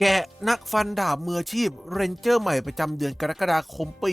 แกะนักฟันดาบมืออาชีพเรนเจอร์ใหม่ประจำเดือนกรกฎาคมปี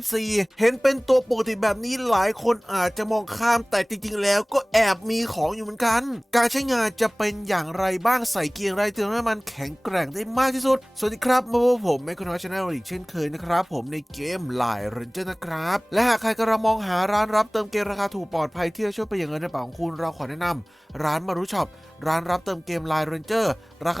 2024 เห็นเป็นตัวปกติแบบนี้หลายคนอาจจะมองข้ามแต่จริงๆ แล้วก็แอบมีของอยู่เหมือนกัน การใช้งานจะเป็นอย่างไรบ้างใส่เกียร์อะไรถึงให้มันแข็งแกร่งได้มากที่สุด สวัสดีครับมาพบผมแมคโครนชแนลอีกเช่นเคยนะครับ ผมในเกมไลน์เรนเจอร์นะครับ และหากใครกำลังมองหาร้านรับเติมเกมราคาถูกปลอดภัยที่จะช่วยประหยัดเงินในกระเป๋าของคุณเราขอแนะนำร้านมารุช็อป ร้านรับเติมเกมไลน์เรนเจอร์ราค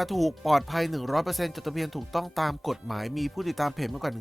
าถูกปลอดภัย 100%จดทะเบียนถูกต้องตามกฎหมายมีผู้ติดตามเพจมากกว่า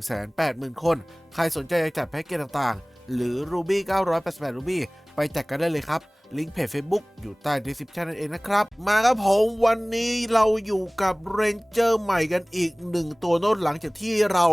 180,000 คน ใครสนใจจะจัดแพ็กเกจต่างๆ หรือ Ruby 988 Ruby ไปจัดกันได้เลยครับ ลิงก์เพจ Facebook อยู่ใต้ description นั่นเองนะครับ มาครับผมวันนี้เราอยู่กับเรนเจอร์ใหม่กันอีกหนึ่งตัวโน้ตหลังจากที่เรา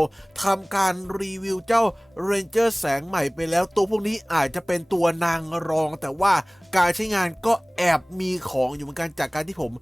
ทำการรีวิวเจ้าเรนเจอร์แสงใหม่ไปแล้วตัวพวกนี้อาจจะเป็นตัวนางรอง แต่ว่าการใช้งานก็แอบมีของอยู่เหมือนกันจากการที่ผม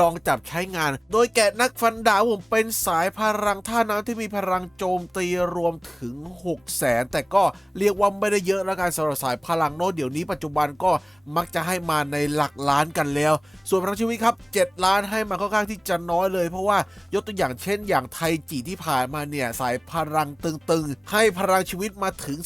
ลองจับใช้งาน โดยแกะนักฟันดาบผมเป็นสายพลังท่าน้ำที่มีพลังโจมตีรวมถึง 6 0แสนแต่ก็เรียกว่าไม่ได้เยอะแล้วกันสำหรับสายพลังโน้ตเดี๋ยวนี้ปัจจุบันก็มักจะให้มาในหลักล้านกันแล้ว ส่วนพลังชีวิตครับ 7 ล้านให้มาค่อนข้างที่จะน้อยเลย เพราะว่ายกตัวอย่างเช่น อย่างไทจีที่ผ่านมาเนี่ยสายพลังตึงๆ ให้พลังชีวิตมาถึง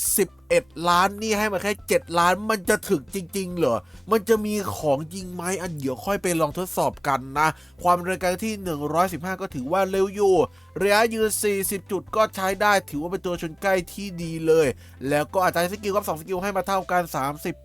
11 ล้านนี่ให้มาแค่ 7 ล้านมันจะถึงจริง ๆ เหรอ มันจะมีของจริงไหมอันเดี๋ยวค่อยไปลองทดสอบกันนะ ความเร็วการที่ 115 ก็ถือว่าเร็วอยู่ ระยะยืน 40 จุดก็ใช้ได้ถือว่าเป็นตัวชนใกล้ที่ดีเลย แล้วก็อาจจะให้สกิลกับ2สกิลให้มาเท่ากัน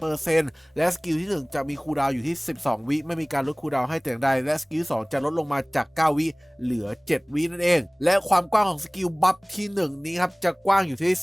30%และสกิลที่ 1 จะมีคูลดาวอยู่ที่ 12 วิไม่มีการลดคูลดาวให้แต่อย่างใดและสกิลที่2จะลดลงมาจาก 9 วิเหลือ 7 วินั่นเอง และความกว้างของสกิลบัฟที่ 1 นี้ครับจะกว้างอยู่ที่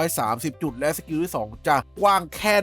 330 จุด และสกิลที่ 2 จะกว้างแค่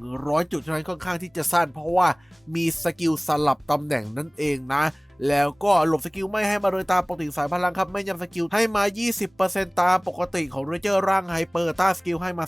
100 จุดฉะนั้นค่อนข้างที่จะสั้น เพราะว่ามีสกิลสลับตำแหน่งนั่นเองนะ แล้วก็หลบสกิลไม่ให้มาเลยตามปกติสายพลังครับ ไม่ยำสกิลให้มา 20%ตามปกติของเรเจอร์ร่างไฮเปอร์ต้าสกิลให้มา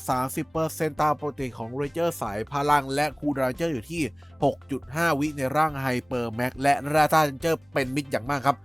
30%ตามปกติของเรเจอร์สายพลัง และคูลเรเจอร์อยู่ที่ 6.5 วิในร่างไฮเปอร์แม็กและราตาเรนเจอร์เป็นมิดอย่างมากครับ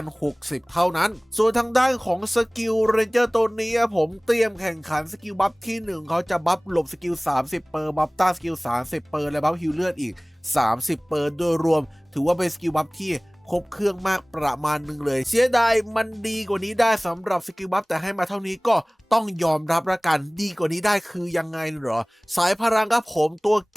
1,060 เท่านั้น ส่วนทางด้านของสกิลเรนเจอร์ตัวนี้ผมเตรียมแข่งขันสกิลบัฟที่ 1 เขาจะบัฟหลบสกิล 30 เปอร์บัฟต้าสกิล 30 เปอร์และบัฟฮิลเลือดอีก 30 เปอร์โดยรวม ถือว่าเป็นสกิลบัฟที่ ครบเครื่องมากประมาณหนึ่งเลย เสียดายมันดีกว่านี้ได้สำหรับสกิลบัฟแต่ให้มาเท่านี้ก็ต้องยอมรับละกันดีกว่านี้ได้คือยังไงเหรอ สายพลังครับผมตัวเ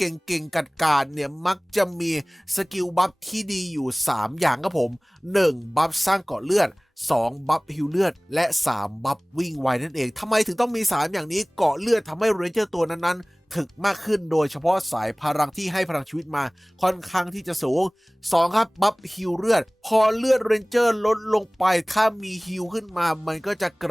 ก่งๆกัดกาดเนี่ยมักจะมีสกิลบัฟที่ดีอยู่ 3 อย่างครับผม 1. บัฟสร้างเกาะเลือด 2. บัฟฮิวเลือด และ 3. บัฟวิ่งไวนั่นเองทำไมถึงต้องมี 3 อย่างนี้เกาะเลือดทำให้เรนเจอร์ตัวนั้นๆ ถึกมากขึ้นโดยเฉพาะสายพลังที่ให้พลังชีวิตมาค่อนข้างที่จะสูง 2 ครับ บัฟฮิวเลือด พอเลือดเรนเจอร์ลดลงไปถ้ามีฮิวขึ้นมา มันก็จะก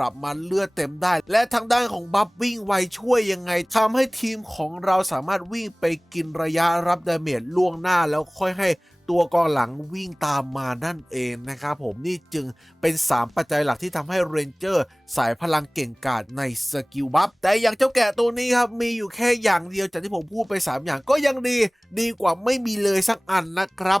ลับมาเลือดเต็มได้ และทางด้านของบัฟวิ่งไวช่วยยังไงทำให้ทีมของเราสามารถวิ่งไปกินระยะรับดาเมจล่วงหน้าแล้วค่อยให้ตัวกองหลังวิ่งตามมานั่นเองนะครับผมนี่จึงเป็น 3 ปัจจัยหลักที่ทำให้เรนเจอร์สายพลังเก่งกาจในสกิลบัฟแต่อย่างเจ้าแกะตัวนี้ครับ มีอยู่แค่อย่างเดียวจากที่ผมพูดไป 3 อย่างก็ยังดีดีกว่าไม่มีเลยสักอันนะครับ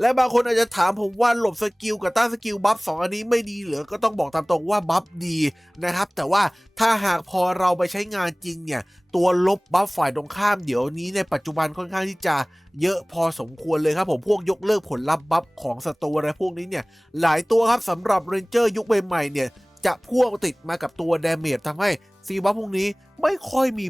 และบางคนอาจจะถามผมว่าหลบสกิลกับต้านสกิลบัฟสองอันนี้ไม่ดีเหรือก็ต้องบอกตามตรงว่าบัฟดีนะครับ แต่ว่าถ้าหากพอเราไปใช้งานจริงเนี่ยตัวลบบัฟฝ่ายตรงข้ามเดี๋ยวนี้ในปัจจุบันค่อนข้างที่จะเยอะพอสมควรเลยครับผมพวกยกเลิกผลลัพธ์บัฟของศัตรูอะไรพวกนี้เนี่ยหลายตัวครับสำหรับเรนเจอร์ยุคใหม่ๆเนี่ย จะพ่วงติดมากับตัวเดาเมจทำให้ซีบัฟพวกนี้ไม่ค่อยมี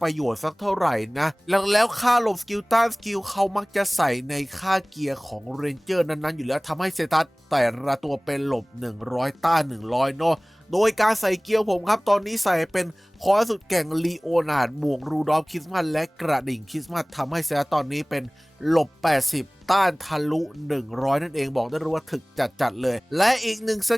ประโยชน์สักเท่าไหร่นะ แล้วแล้วค่าหลบสกิลต้านสกิลเขามักจะใส่ในค่าเกียร์ของเรนเจอร์นั้นๆ อยู่แล้วทำให้เซตัสแต่ละตัวเป็นหลบ 100 ต้าน 100 เนาะโดยการใส่เกียวผมครับ ตอนนี้ใส่เป็นคอสุดแก่งลีโอนาร์ดหมวกรูดอฟคริสต์มาสและกระดิ่งคริสต์มาสทำให้เซตัสตอนนี้เป็นหลบ 80 ต้านทะลุ 100 นั่นเองบอกได้เลยว่าถึกจัดๆเลย และอีกหนึ่งส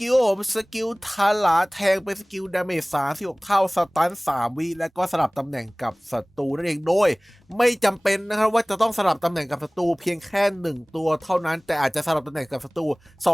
กิลผมสกิลทาลาแทงเป็นสกิลดาเมจ36 เท่าสตัน3วิและก็สลับตำแหน่งกับศัตรูนั่นเองโดย ไม่จำเป็นนะครับว่าจะต้องสลับตำแหน่งกับศัตรูเพียงแค่ 1 ตัวเท่านั้น แต่อาจจะสลับตำแหน่งกับศัตรู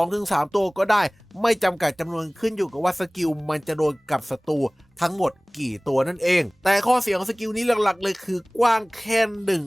2-3 ตัวก็ได้ ไม่จำกัดจำนวนขึ้นอยู่กับว่าสกิลมันจะโดนกับศัตรูทั้งหมดกี่ตัวนั่นเอง แต่ข้อเสียของสกิลนี้หลักๆ เลยคือกว้างแค่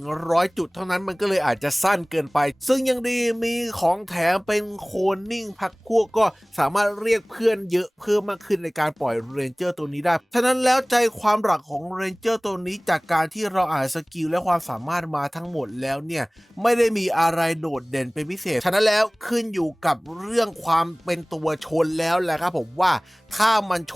100 จุดเท่านั้นมันก็เลยอาจจะสั้นเกินไปซึ่งยังดีมีของแถมเป็นโคนนิ่งพักพวกก็สามารถเรียกเพื่อนเยอะเพิ่มมากขึ้นในการปล่อยเรนเจอร์ตัวนี้ได้ ฉะนั้นแล้วใจความหลักของเรนเจอร์ตัวนี้จากการที่เราอ่านสกิลและความสามารถมาทั้งหมดแล้วเนี่ยไม่ได้มีอะไรโดดเด่นเป็นพิเศษ ฉะนั้นแล้วขึ้นอยู่กับเรื่องความเป็นตัวชนแล้วแหละครับผมว่าถ้ามันช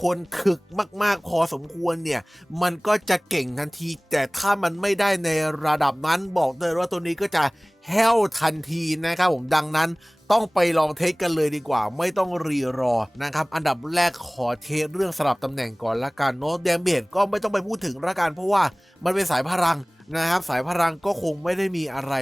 นถึกมากๆพอสมควรเนี่ยมันก็จะเก่งทันที แต่ถ้ามันไม่ได้ในระดับนั้นบอกเลยว่าตัวนี้ก็จะ แห้วทันทีนะครับผมดังนั้นต้องไปลองเทสกันเลยดีกว่า ไม่ต้องรีรอนะครับ อันดับแรกขอเทสเรื่องสลับตำแหน่งก่อนละกันเนาะเดมเบดก็ไม่ต้องไปพูดถึงละกันเพราะว่ามันเป็นสายพลังนะครับ สายพลังก็คงไม่ได้มีอะไร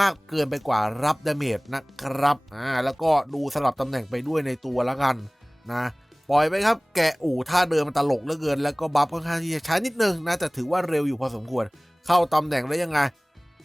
มากเกินไปกว่ารับดาเมจนะครับอ่าแล้วก็ดูสลับตำแหน่งไปด้วยในตัวละกันนะปล่อยไปครับ แกอู่ท่าเดินมันตลกเหลือเกิน แล้วก็บัฟค่อนข้างที่จะช้านิดนึงนะแต่ถือว่าเร็วอยู่พอสมควร เข้าตำแหน่งแล้วยังไง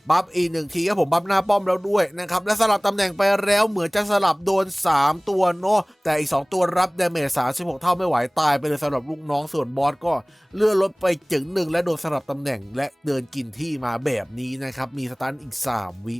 บัฟอีกหนึ่งทีครับผมบัฟหน้าป้อมแล้วด้วยนะครับและสลับตำแหน่งไปแล้วเหมือนจะสลับโดน 3 ตัวเนาะแต่อีก 2 ตัวรับดาเมจ36 เท่าไม่ไหวตายไปเลยสำหรับลูกน้องส่วนบอสก็เลื่อนลดไปจึงหนึ่งและโดนสลับตำแหน่งและเดินกินที่มาแบบนี้นะครับมีสตันอีก 3 วิ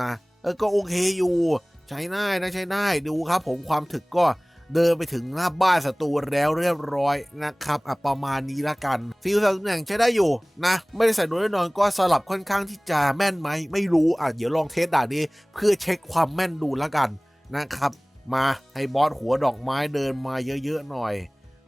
นะก็โอเคอยู่ ใช้ได้นะใช้ได้ดูครับผมความถึกก็ เดินไปถึงหน้าบ้านศัตรูแล้วเรียบร้อยนะครับอะประมาณนี้ละกันฟิลสลับตำแหน่งใช้ได้อยู่นะ ไม่ได้ใส่โดนแน่นอนก็สลับค่อนข้างที่จะแม่นไหมไม่รู้อะเดี๋ยวลองเทสด่านนี้ เพื่อเช็คความแม่นดูละกันนะครับ มาให้บอสหัวดอกไม้เดินมาเยอะๆหน่อย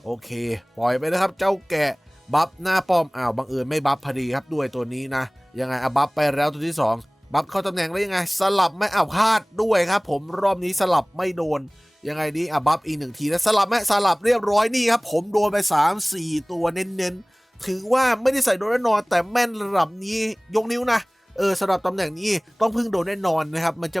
โอเค ปล่อยไปนะครับ เจ้าแกะบัฟหน้าป้อมอ้าวบังเอิญไม่บัฟพอดีครับด้วยตัวนี้นะ ยังไงอะบัฟไปแล้วตัวที่สองบัฟเข้าตำแหน่งแล้ยังไง สลับไม่อ้าวพลาดด้วยครับ ผมรอบนี้สลับไม่โดน ยังไงดีอะบัฟอีกหนึ่งทีแล้วสลับไหมสลับเรียบร้อยนี่ครับ ผมโดนไป 3 4 ตัวเน้นๆ ถือว่าไม่ได้ใส่โดนแน่นอน แต่แม่นระดับนี้ยกนิ้วนะเออสำหรับตำแหน่งนี้ต้องพึ่งโดนแน่นอนนะครับ มันจะ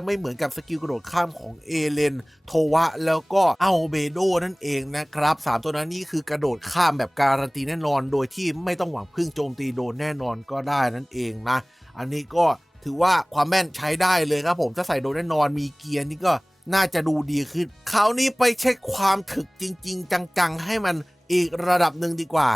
ไม่เหมือนกับสกิลกระโดดข้ามของเอเลนโทวะ แล้วก็อัลเบโดนั่นเองนะครับ 3 ตัวนั้นนี่คือกระโดดข้ามแบบการันตีแน่นอน โดยที่ไม่ต้องหวังพึ่งโจมตีโดนแน่นอนก็ได้นั่นเองนะ อันนี้ก็ถือว่าความแม่นใช้ได้เลยครับผมถ้าใส่โดนแน่นอนมีเกียร์นี่ก็ น่าจะดูดีขึ้นคราวนี้ไปเช็คความถึกจริง ๆ จังๆ ให้มันอีกระดับหนึ่งดีกว่า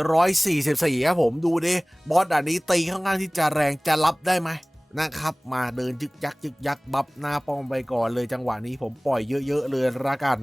444 ครับผมดูดิบอสอันนี้ตีค่อนข้างที่จะแรงจะรับได้ไหมนะครับ มาเดินยึกยักยึกยักบัฟหน้าป้อมไปก่อนเลยจังหวะนี้ผมปล่อยเยอะๆเลยละกัน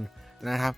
นะครับ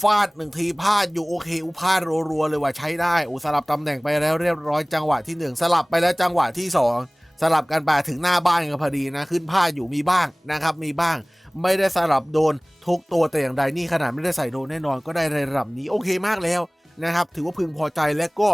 ฟาดหนึ่งทีพลาดอยู่โอเคอุพาดรัวๆเลยว่าใช้ได้อุสลับตำแหน่งไปแล้วเรียบร้อยจังหวะที่หนึ่งสลับไปแล้วจังหวะที่สองสลับกันไปถึงหน้าบ้านกันพอดีนะ ขึ้นพลาดอยู่มีบ้างนะครับ มีบ้าง ไม่ได้สลับโดนทุกตัวแต่อย่างใดนี่ขนาดไม่ได้ใส่โดนแน่นอนก็ได้ในระดับนี้โอเคมากแล้วนะครับ ถือว่าพึงพอใจและก็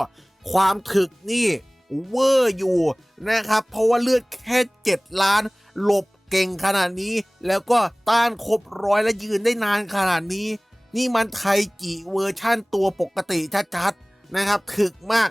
ความถึกนี่เวอร์อยู่นะครับ เพราะว่าเลือดแค่ 7 ล้านหลบเก่งขนาดนี้ แล้วก็ต้านครบร้อยและยืนได้นานขนาดนี้ นี่มันไทจิเวอร์ชั่นตัวปกติชัดๆนะครับ ถึกมาก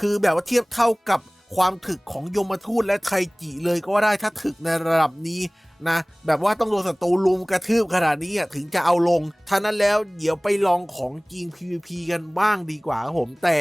คือแบบว่าเทียบเท่ากับความถึกของยมทูตและไทจิเลยก็ว่าได้ถ้าถึกในระดับนี้ นะแบบว่าต้องโดนศัตรูลุมกระทืบขนาดนี้ถึงจะเอาลงท่านั้นแล้วเดี๋ยวไปลองของจริง PVP กันบ้างดีกว่าครับผมแต่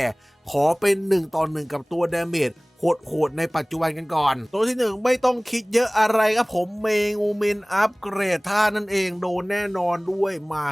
ขอเป็น1ต่อ1กับตัวดาเมจโหดๆในปัจจุบันกันก่อน ตัวที่ 1 ไม่ต้องคิดเยอะอะไรครับผมเมงูเมนอัปเกรดท่านั่นเองโดนแน่นอนด้วยมา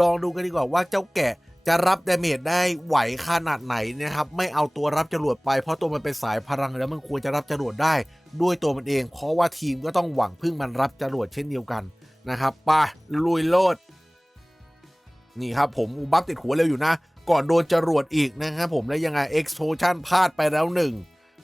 ลองดูกันดีกว่าว่าเจ้าแกะ จะรับดาเมจได้ไหวขนาดไหนนะครับ ไม่เอาตัวรับจรวดไปเพราะตัวมันเป็นสายพลังแล้วมันควรจะรับจรวดได้ด้วยตัวมันเอง เพราะว่าทีมก็ต้องหวังพึ่งมันรับจรวดเช่นเดียวกันนะครับไปลุยโลด นี่ครับผมอุบับติดหัวเร็วอยู่นะ ก่อนโดนจรวดอีกนะครับผมแล้วยังไง explosion พลาดไปแล้วหนึ่ง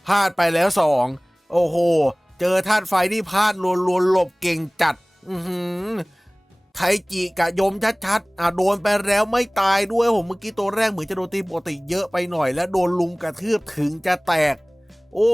พลาดไปแล้วสองโอ้โห เจอธาตุไฟที่พลาดลวนๆหลบเก่งจัด อือหือ ไทจิกะยมชัดๆอะโดนไปแล้วไม่ตายด้วยผมเมื่อกี้ตัวแรกเหมือนจะโดนตีปกติเยอะไปหน่อย และโดนลุมกระทืบถึงจะแตก โอ้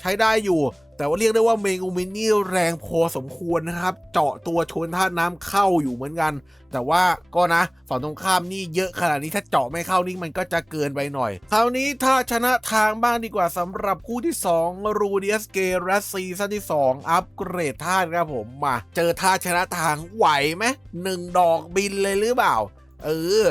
ใช้ได้อยู่ แต่ว่าเรียกได้ว่าเมงูมินนี่แรงพอสมควรนะครับ เจาะตัวชนท่าน้ำเข้าอยู่เหมือนกัน แต่ว่าก็นะฝั่งตรงข้ามนี่เยอะขนาดนี้ถ้าเจาะไม่เข้านี่มันก็จะเกินไปหน่อย คราวนี้ถ้าชนะทางบ้างดีกว่าสำหรับคู่ที่ 2 รูเดียสเกรัสซีซั่นที่ 2 อัปเกรดท่าตุครับผมมา เจอท่าชนะทางไหวไหมหนึ่งดอกบินเลยหรือเปล่า เออ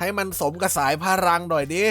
ให้มันสมกับสายพลังหน่อยดิ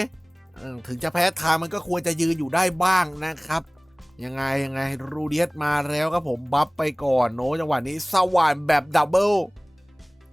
ถึงจะแพ้ทางมันก็ควรจะยืนอยู่ได้บ้างนะครับ ยังไงยังไงรูเดียสมาแล้วครับผมบัฟไปก่อนโนจังหวะนี้สว่านแบบดับเบิล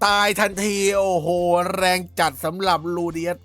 ตายทันทีโอ้โห แรงจัดสำหรับลูเดียส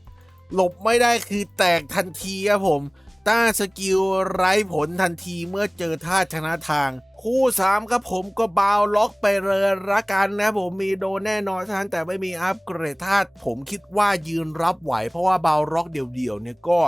หลบไม่ได้คือแตกทันทีครับผมต้าสกิลไร้ผลทันทีเมื่อเจอท่าชนะทาง คู่ 3 ครับผมก็บาวล็อกไปเลยละกันนะผมมีโดนแน่นอนท่านแต่ไม่มีอัปเกรดธาตุผมคิดว่ายืนรับไหว เพราะว่าบาวล็อกเดี่ยวๆเนี่ยก็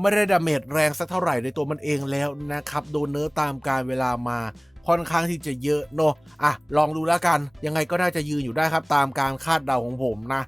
ไม่ได้ดาเมจแรงสักเท่าไหร่ในตัวมันเองแล้วนะครับ โดนเนื้อตามการเวลามาค่อนข้างที่จะเยอะเนอะอะ ลองดูแล้วกัน ยังไงก็น่าจะยืนอยู่ได้ครับ ตามการคาดเดาของผมนะ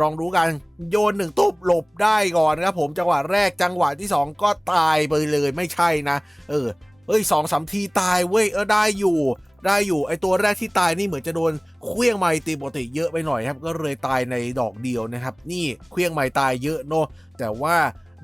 ลองดูกัน โยนหนึ่งตุ๊บหลบได้ก่อนครับผม จังหวะแรก จังหวะที่ 2 ก็ตายไปเลยไม่ใช่นะ เออ เอ้ยสองสามทีตายเว้ย เออได้อยู่ ได้อยู่ ไอตัวแรกที่ตายนี่เหมือนจะโดนเคลี้ยงไม้ตีปกติเยอะไปหน่อยครับ ก็เลยตายในดอกเดียวนะครับ นี่เคลี้ยงไม้ตายเยอะเนอะแต่ว่า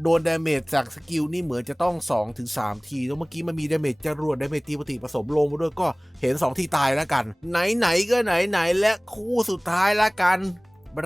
โดนดาเมจจากสกิลนี่เหมือนจะต้อง 2-3ถึงทีแล้วเมื่อกี้มันมีดาเมจจรวดดาเมจตีปกติผสมลงมาด้วยก็เห็น 2 ทีตายแล้วกัน ไหน ๆ ก็ไหน ๆ และคู่สุดท้ายละกัน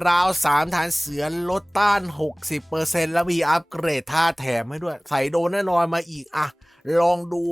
ราว3ฐานเสือลดต้าน 60%แล้วมีอัปเกรดท่าแถมให้ด้วย ใส่โดนแน่นอนมาอีกอะลองดู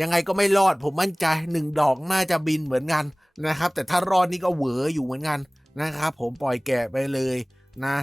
ยังไงก็ไม่รอดผมมั่นใจหนึ่งดอกน่าจะบินเหมือนกันนะครับ แต่ถ้ารอดนี่ก็เหวออยู่เหมือนกันนะครับ ผมปล่อยแกะไปเลยนะ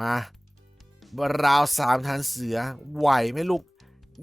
มา ราวสามทันเสือ ไหวไหมลูก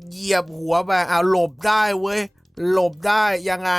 เหยียบหัวไปเอาหลบได้เว้ย หลบได้ยังไง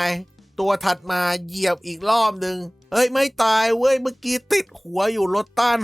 ตัวถัดมาเหยียบอีกรอบหนึ่งเฮ้ยไม่ตายเว้ยเมื่อกี้ติดหัวอยู่ลดต้าน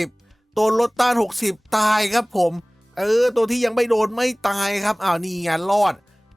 60 ตัวลดต้าน 60 ตายครับผม เออ ตัวที่ยังไม่โดนไม่ตายครับอ้าวนี่งานรอด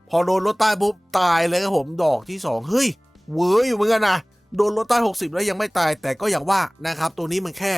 พอโดนลดต้านปุ๊บตายเลยครับผมดอกที่ 2 เฮ้ยเหวออยู่เหมือนกันนะโดนลดต้าน 60 แล้วยังไม่ตายแต่ก็อย่างว่านะครับ ตัวนี้มันแค่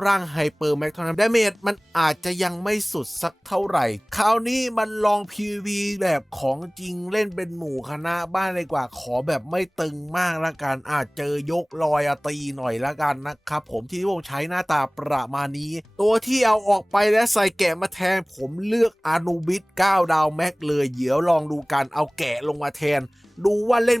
ร่างไฮเปอร์แม็กเท่านั้นดาเมจมันอาจจะยังไม่สุดสักเท่าไหร่ คราวนี้มันลอง PV แบบของจริงเล่นเป็นหมู่คณะบ้านเลยกว่าขอแบบไม่ตึงมากละกัน อาจเจอยกลอยอตีหน่อยละกันนะครับผมที่ผมใช้หน้าตาประมาณนี้ ตัวที่เอาออกไปและใส่แกะมาแทน ผมเลือกอานูบิส9ดาวแม็กเลยเดี๋ยวลองดูการเอาแกะลงมาแทน ดูว่าเล่น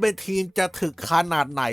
เป็นทีมจะถึกขนาดไหน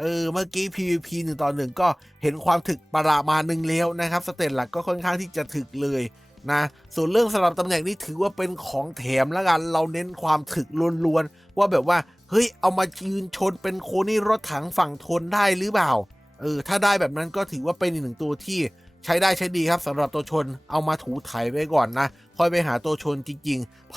เออเมื่อกี้ PVP หนึ่งต่อหนึ่งก็เห็นความถึกประมาณหนึ่งแล้วนะครับสเตตหลักก็ค่อนข้างที่จะถึกเลยนะส่วนเรื่องสลับตำแหน่งนี่ถือว่าเป็นของแถมแล้วกันเราเน้นความถึกล้วนๆว่าแบบว่าเฮ้ยเอามายืนชนเป็นโคนี่รถถังฝั่งทนได้หรือเปล่าเออถ้าได้แบบนั้นก็ถือว่าเป็นอีกหนึ่งตัวที่ใช้ได้ใช้ดีครับสำหรับตัวชนเอามาถูไถไว้ก่อนนะค่อยไปหาตัวชนจริง ๆ ภ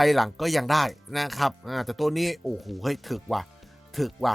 ายหลังก็ยังได้นะครับอ่าแต่ตัวนี้โอ้โหเฮ้ยถึกว่ะถึกว่ะ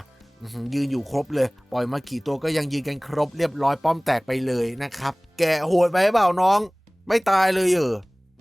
ยืนอยู่ครบเลย ปล่อยมากี่ตัวก็ยังยืนกันครบเรียบร้อยป้อมแตกไปเลยนะครับ แกโหดไปเปล่าน้อง ไม่ตายเลยเหรอ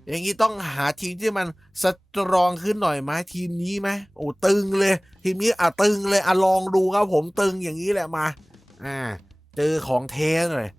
อย่างนี้ต้องหาทีมที่มันสตรองขึ้นหน่อยไหมทีมนี้ไหมโอ้ตึงเลย ทีมนี้อะตึงเลยอะลองดูครับผมตึงอย่างนี้แหละมา อ่า เจอของเทหน่อย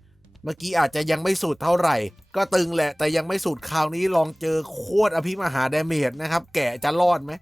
เมื่อกี้อาจจะยังไม่สุดเท่าไหร่ ก็ตึงแหละ แต่ยังไม่สุดคราวนี้ลองเจอโคตรอภิมหาดาเมจนะครับ แกะจะรอดไหม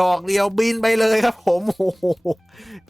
ดอกเดียวบินไปเลยครับผมโอ้โห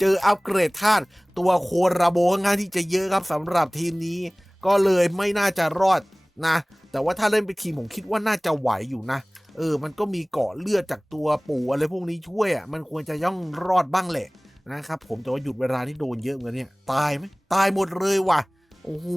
เจออัปเกรดธาตุตัวโคราโบค่อนข้างที่จะเยอะครับสำหรับทีมนี้ ก็เลยไม่น่าจะรอดนะ แต่ว่าถ้าเล่นเป็นทีมผมคิดว่าน่าจะไหวอยู่นะ เออ มันก็มีเกาะเลือดจากตัวปู่อะไรพวกนี้ช่วยอะมันควรจะย่องรอดบ้างแหละนะครับผมแต่ว่าหยุดเวลาที่โดนเยอะเหมือนเนี่ยตายไหมตายหมดเลยว่ะโอ้โห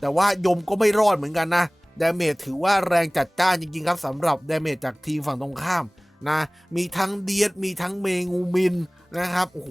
แต่ว่ายมก็ไม่รอดเหมือนกันนะดาเมจถือว่าแรงจัดจ้านจริงๆครับสำหรับดาเมจจากทีมฝั่งตรงข้าม นะ มีทั้งเดียดมีทั้งเมงูมินนะครับโอ้โห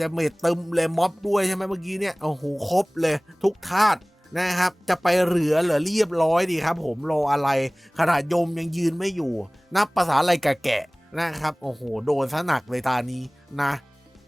ดาเมจเติมเลยม็อบด้วยใช่ไหมเมื่อกี้เนี่ยโอ้โหครบเลยทุกธาตุนะครับ จะไปเหลือเหลือเรียบร้อยดีครับ ผมรออะไรขนาดยมยังยืนไม่อยู่ นับภาษาอะไรกะแกะนะครับ โอ้โห โดนซะหนักเลยตานี้นะ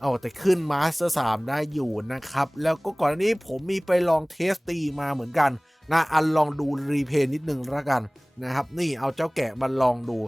เอาแต่ขึ้นมาสเตอร์สามได้อยู่นะครับ แล้วก็ก่อนนี้ผมมีไปลองเทสตีมาเหมือนกันนะอันลองดูรีเพย์นิดนึงล้วกันนะครับ นี่เอาเจ้าแกะมาลองดู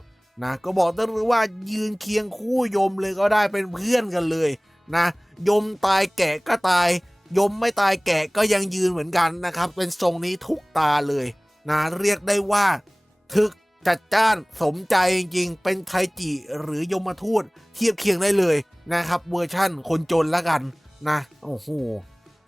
นะก็บอกได้เลยว่ายืนเคียงคู่ยมเลยก็ได้เป็นเพื่อนกันเลยนะยมตายแกะก็ตาย ยมไม่ตายแกะก็ยังยืนเหมือนกันนะครับ เป็นทรงนี้ทุกตาเลยนะเรียกได้ว่าถึกจัดจ้านสมใจจริงๆ เป็นไทจิหรือยมทูตเทียบเคียงได้เลยนะครับเวอร์ชั่นคนจนละกันนะโอ้โห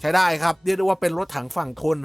ใช้ได้ครับ เรียกได้ว่าเป็นรถถังฝั่งทน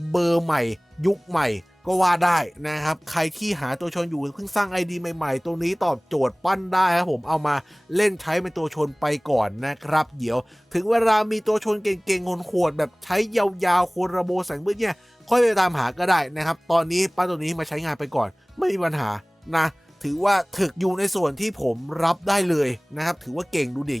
เบอร์ใหม่ ยุคใหม่ ก็ว่าได้นะครับ ใครที่หาตัวชนอยู่เพิ่งสร้าง ID ใหม่ๆตรงนี้ตอบโจทย์ปั้นได้ครับผมเอามาเล่นใช้เป็นตัวชนไปก่อนนะครับ เดี๋ยว ถึงเวลามีตัวชนเก่งๆโหดแบบใช้ยาวๆโคระโบแสงมืดเนี่ย ค่อยไปตามหาก็ได้นะครับ ตอนนี้ป้าตัวนี้มาใช้งานไปก่อน ไม่มีปัญหานะถือว่าถึกอยู่ในส่วนที่ผมรับได้เลยนะครับ ถือว่าเก่งดูเด็ก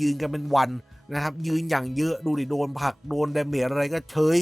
ยืนกันเป็นวันนะครับ ยืนอย่างเยอะดูดิโดนผักโดนเดเมจอะไรก็เฉย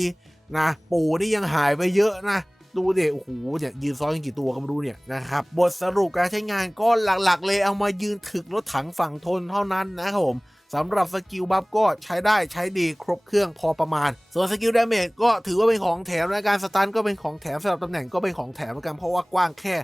นะ ปู่นี่ยังหายไปเยอะนะ ดูเด็โอ้โหเนี่ยยืนซ้อนกันกี่ตัวก็ไม่รู้เนี่ยนะครับบทสรุปการใช้งานก็หลักๆ เลยเอามายืนถึกรถถังฝั่งทนเท่านั้นนะครับผมสำหรับสกิลบัฟก็ใช้ได้ใช้ดีครบเครื่องพอประมาณ ส่วนสกิลดาเมจก็ถือว่าเป็นของแถมและการสตันก็เป็นของแถมสำหรับตำแหน่งก็เป็นของแถมเหมือนกันเพราะว่ากว้างแค่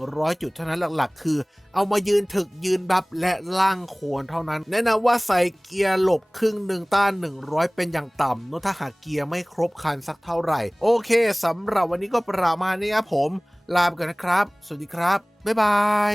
100 จุดเท่านั้นหลักๆ คือ เอามายืนถึกยืนบับและล่างโขนเท่านั้น แนะนำว่าใส่เกียร์หลบครึ่งหนึ่งต้าน 100 เป็นอย่างต่ำเนอะถ้าหากเกียร์ไม่ครบคันสักเท่าไหร่ โอเคสำหรับวันนี้ก็ประมาณนี้ครับผม ลาไปก่อนนะครับ สวัสดีครับ บ๊ายบาย